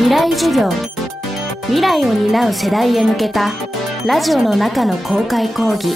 未来授業未来を担う世代へ向けたラジオの中の公開講義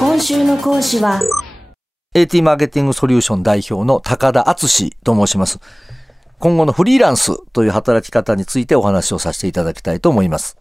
今週の講師は AT マーケティングソリューション代表の高田敦と申します。今後のフリーランスという働き方についてお話をさせていただきたいと思います。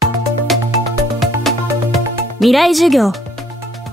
未来授業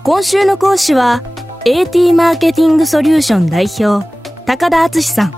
今週の講師は AT マーケティングソリューション代表高田敦さん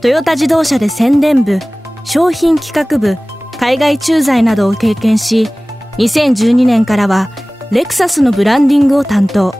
トヨタ自動車で宣伝部商品企画部海外駐在などを経験し2012年からはレクサスのブランディングを担当。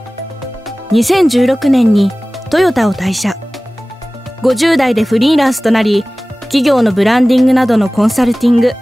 2016年にトヨタを退社。50代でフリーランスとなり企業のブランディングなどのコンサルティング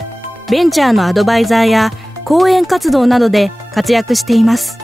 ベンチャーのアドバイザーや講演活動などで活躍しています。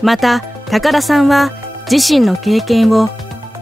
また高田さんは自身の経験を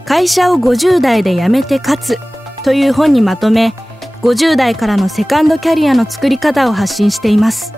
会社を50代で辞めて勝つという本にまとめ50代からのセカンドキャリアの作り方を発信しています。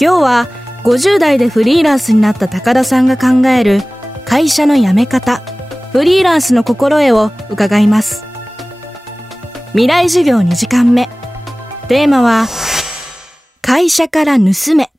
今日は50代でフリーランスになった高田さんが考える会社の辞め方フリーランスの心得を伺います。未来授業2時間目。テーマは会社から盗め。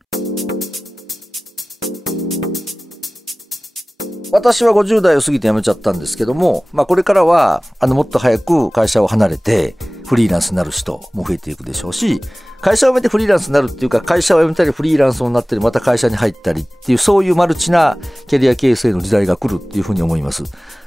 私は50代を過ぎて辞めちゃったんですけども、まあこれからは、あの、もっと早く会社を離れて、フリーランスになる人も増えていくでしょうし、会社を辞めてフリーランスになるっていうか、会社を辞めたりフリーランスになったり、また会社に入ったりっていう、そういうマルチなキャリア形成の時代が来るっていうふうに思います。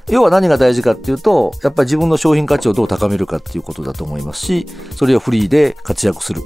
要は何が大事かっていうと、やっぱり自分の商品価値をどう高めるかっていうことだと思いますし、それをフリーで活躍する。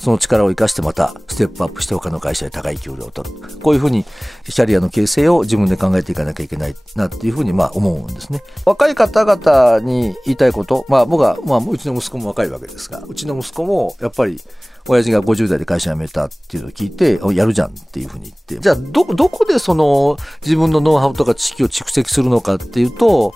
その力を生かしてまたステップアップして他の会社で高い給料を取る。こういうふうにキャリアの形成を自分で考えていかなきゃいけないなっていうふうにまあ思うんですね。若い方々に言いたいこと、まあ僕は、まあうちの息子も若いわけですが、うちの息子もやっぱり親父が50代で会社辞めたっていうのを聞いて、やるじゃんっていうふうに言って、じゃあど、どこでその自分のノウハウとか知識を蓄積するのかっていうと、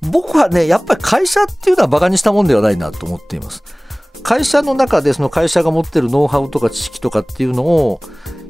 僕はね、やっぱり会社っていうのは馬鹿にしたもんではないなと思っています。会社の中でその会社が持ってるノウハウとか知識とかっていうのを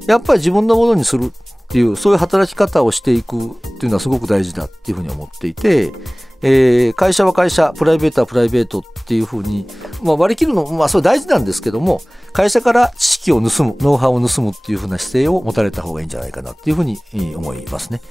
やっぱり自分のものにするっていうそういう働き方をしていくっていうのはすごく大事だっていうふうに思っていて、えー、会社は会社プライベートはプライベートっていうふうに、まあ、割り切るのまあそれ大事なんですけども会社から知識を盗むノウハウを盗むっていうふうな姿勢を持たれた方がいいんじゃないかなっていうふうに思いますね。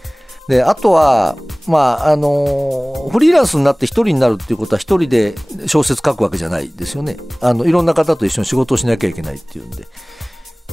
で、あとは、まあ、あの、フリーランスになって一人になるっていうことは一人で小説書くわけじゃないですよね。あの、いろんな方と一緒に仕事をしなきゃいけないっていうんで、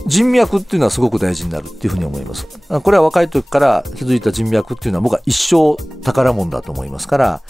人脈っていうのはすごく大事になるっていうふうに思います。これは若い時から築いた人脈っていうのは僕は一生宝物だと思いますから、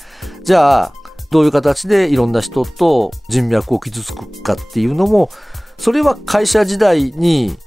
じゃあ、どういう形でいろんな人と人脈を傷つくかっていうのも、それは会社時代に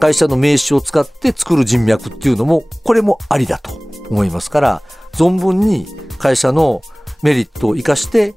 会社の名刺を使って作る人脈っていうのも、これもありだと思いますから、存分に会社のメリットを生かして、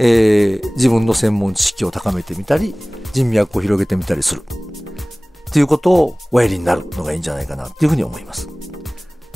えー、自分の専門知識を高めてみたり、人脈を広げてみたりする。っていうことをおやりになるのがいいんじゃないかなっていうふうに思います。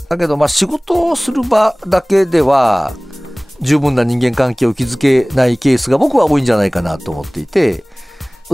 だけど、まあ仕事をする場だけでは、十分な人間関係を築けないケースが僕は多いんじゃないかなと思っていて、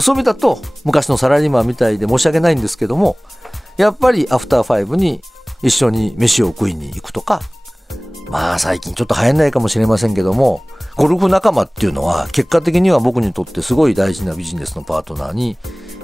そういう意味だと昔のサラリーマンみたいで申し訳ないんですけども、やっぱりアフターファイブに一緒に飯を食いに行くとか、まあ最近ちょっと流行んないかもしれませんけども、ゴルフ仲間っていうのは結果的には僕にとってすごい大事なビジネスのパートナーに、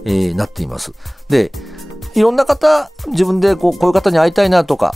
えー、なっています。で、いろんな方、自分でこうこういう方に会いたいなとか、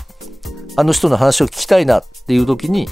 あの人の話を聞きたいなっていう時に、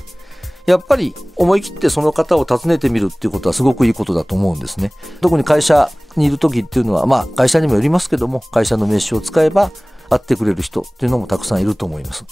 やっぱり思い切ってその方を訪ねてみるっていうことはすごくいいことだと思うんですね。特に会社にいる時っていうのは、まあ会社にもよりますけども、会社の名刺を使えば会ってくれる人っていうのもたくさんいると思います。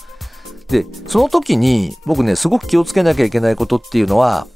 で、その時に僕ね、すごく気をつけなきゃいけないことっていうのは、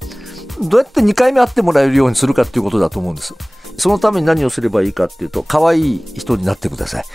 どうやって2回目会ってもらえるようにするかっていうことだと思うんです。そのために何をすればいいかっていうと、可愛い人になってください。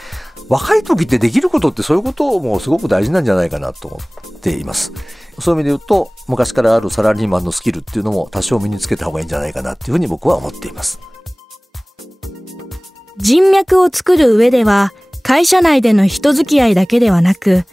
若い時ってできることってそういうこともすごく大事なんじゃないかなと思っています。そういう意味で言うと、昔からあるサラリーマンのスキルっていうのも多少身につけた方がいいんじゃないかなっていうふうに僕は思っています。人脈を作る上では、会社内での人付き合いだけではなく、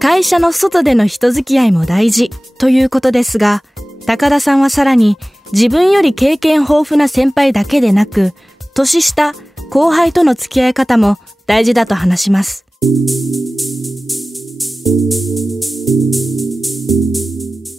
会社の外での人付き合いも大事ということですが、高田さんはさらに自分より経験豊富な先輩だけでなく、年下、後輩との付き合い方も大事だと話します。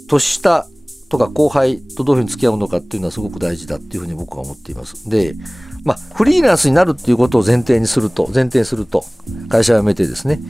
年下、とか後輩とどういうふうに付き合うのかっていうのはすごく大事だっていうふうに僕は思っていますでまあフリーランスになるっていうことを前提にすると前提にすると会社を辞めてですね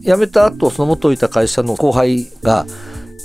辞めた後その元いた会社の後輩が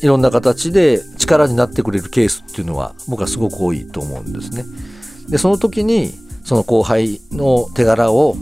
いろんな形で力になってくれるケースっていうのは僕はすごく多いと思うんですね。でその時にその後輩の手柄を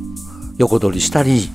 横取りしたり、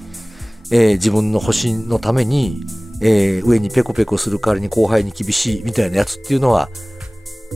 えー、自分の保身のために、えー、上にペコペコする代わりに後輩に厳しいみたいなやつっていうのは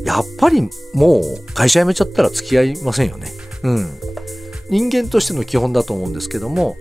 やっぱりもう会社辞めちゃったら付き合いませんよね。うん。人間としての基本だと思うんですけども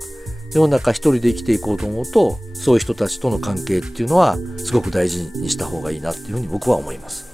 世の中一人で生きていこうと思うとそういう人たちとの関係っていうのはすごく大事にした方がいいなっていうふうに僕は思います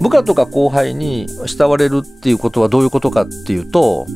部下とか後輩に慕われるっていうことはどういうことかっていうと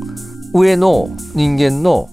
上の人間の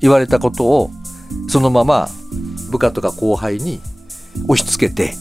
言われたことをそのまま部下とか後輩に押し付けて、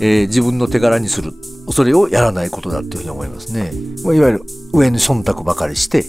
えー、自分の手柄にする。それをやらないことだっていうふうに思いますね。まいわゆる上に忖度ばかりして、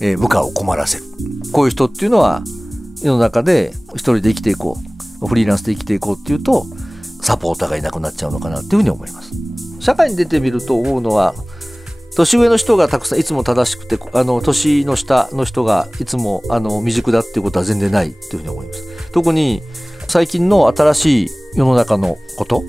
えー、部下を困らせる。こういう人っていうのは世の中で一人で生きていこう。フリーランスで生きていこうっていうとサポーターがいなくなっちゃうのかなっていうふうに思います。社会に出てみると思うのは年上の人がたくさんいつも正しくてあの年の下の人がいつもあの未熟だっていうことは全然ないっていうふうに思います。特に最近の新しい世の中のこと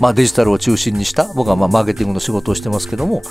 まあ、デジタルを中心にした僕はまあマーケティングの仕事をしてますけども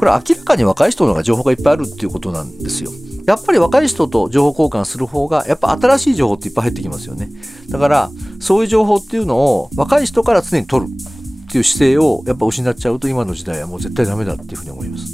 これ明らかに若い人の方が情報がいっぱいあるっていうことなんですよ。やっぱり若い人と情報交換する方がやっぱ新しい情報っていっぱい入ってきますよね。だからそういう情報っていうのを若い人から常に取るっていう姿勢をやっぱ失っちゃうと今の時代はもう絶対ダメだっていうふうに思います。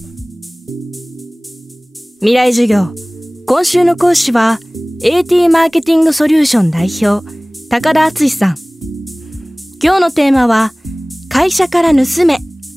未来授業今週の講師は AT マーケティングソリューション代表高田敦さん。今日のテーマは会社から盗め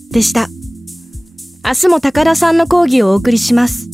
でした。明日も高田さんの講義をお送りします。